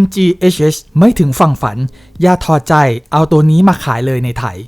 MGHH ไม่ถึงฝั่งฝัน อย่าถอใจ เอาตัวนี้มาขายเลยในไทย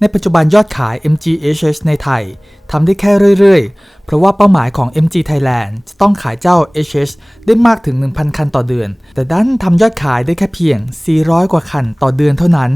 ในปัจจุบันยอดขาย MGHH ในไทยทำได้แค่เรื่อยๆ เพราะว่าเป้าหมายของ MG Thailand จะต้องขายเจ้า HH ได้มากถึง 1,000 คันต่อเดือน แต่ดันทำยอดขายได้แค่เพียง 400 กว่าคันต่อเดือนเท่านั้น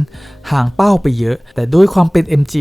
ห่างเป้าไปเยอะ แต่ด้วยความเป็น MG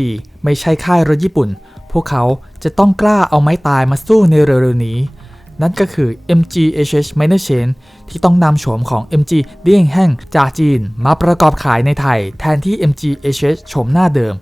ไม่ใช่ค่ายรถญี่ปุ่น พวกเขาจะต้องกล้าเอาไม้ตายมาสู้ในเร็วๆนี้ นั่นก็คือ MGHH Minor Chain ที่ต้องนำโฉมของ MG เลี่ยงแห้งจากจีน มาประกอบขายในไทย แทนที่ MGHH โฉมหน้าเดิม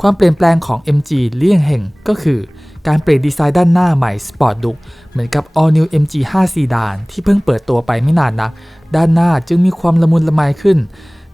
ความเปลี่ยนแปลงของ MG เลี่ยงแห่งก็คือการเปลี่ยนดีไซน์ด้านหน้าใหม่สปอร์ตดุเหมือนกับ All New MG 5ซีดานที่เพิ่งเปิดตัวไปไม่นานนักด้านหน้าจึงมีความละมุนละไมขึ้น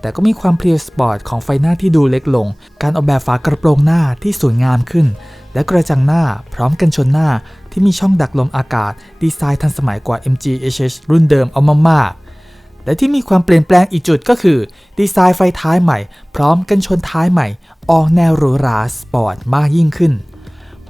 แต่ก็มีความเพรียสปอร์ตของไฟหน้าที่ดูเล็กลง การออกแบบฝากระโปรงหน้าที่สวยงามขึ้น และกระจังหน้าพร้อมกันชนหน้าที่มีช่องดักลมอากาศ ดีไซน์ทันสมัยกว่า MG HH รุ่นเดิมเอามากๆ และที่มีความเปลี่ยนแปลงอีกจุดก็คือ ดีไซน์ไฟท้ายใหม่ พร้อมกันชนท้ายใหม่ ออกแนวหรูหราสปอร์ตมากยิ่งขึ้น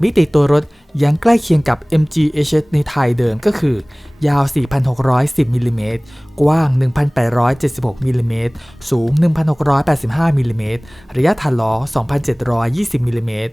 มิติตัวรถยังใกล้เคียงกับ MG HS ในไทยเดิมก็คือ ยาว 4,610มิลลิเมตรกว้าง 1,876มิลลิเมตรสูง 1,685มิลลิเมตรระยะฐานล้อ 2,720มิลลิเมตร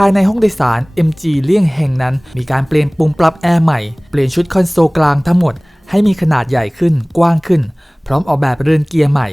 ภายในห้องโดยสาร MG เลี่ยงแห่งนั้น มีการเปลี่ยนปุ่มปรับแอร์ใหม่ เปลี่ยนชุดคอนโซลกลางทั้งหมด ให้มีขนาดใหญ่ขึ้นกว้างขึ้น พร้อมออกแบบเรือนเกียร์ใหม่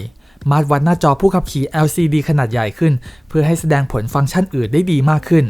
มาตรวัดหน้าจอผู้ขับขี่ LCD ขนาดใหญ่ขึ้น เพื่อให้แสดงผลฟังก์ชันอื่นได้ดีมากขึ้น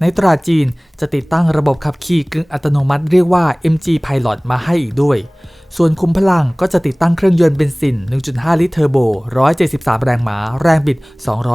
ในตราจีนจะติดตั้งระบบขับขี่กึ่งอัตโนมัติเรียกว่า MG Pilot มาให้อีกด้วย ส่วนคุมพลังก็จะติดตั้งเครื่องยนต์เบนซิน 1.5 ลิตรเทอร์โบ 173 แรงม้า แรงบิด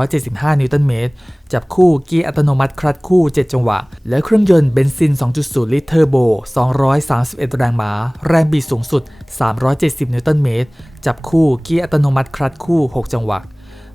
275 นิวตันเมตร จับคู่เกียร์อัตโนมัติคลัตช์คู่ 7 จังหวะ และเครื่องยนต์เบนซิน 2.0 ลิตรเทอร์โบ 231 แรงม้า แรงบิดสูงสุด 370 นิวตันเมตร จับคู่เกียร์อัตโนมัติคลัตช์คู่ 6 จังหวะ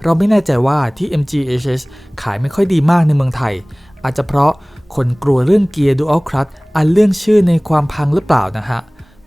เราไม่แน่ใจว่าที่ MGHS ขายไม่ค่อยดีมากในเมืองไทย อาจจะเพราะคนกลัวเรื่องเกียร์ Dual Clutch อันเรื่องชื่อในความพังหรือเปล่านะฮะ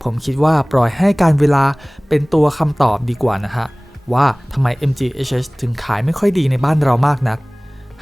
ผมคิดว่าปล่อยให้การเวลาเป็นตัวคำตอบดีกว่านะฮะ ว่าทำไม MGHS ถึงขายไม่ค่อยดีในบ้านเรามากนัก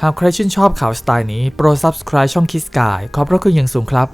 หากใครชื่นชอบข่าวสไตล์นี้ โปรด subscribe ช่อง Kiss Guy ขอบพระคุณอย่างสูงครับ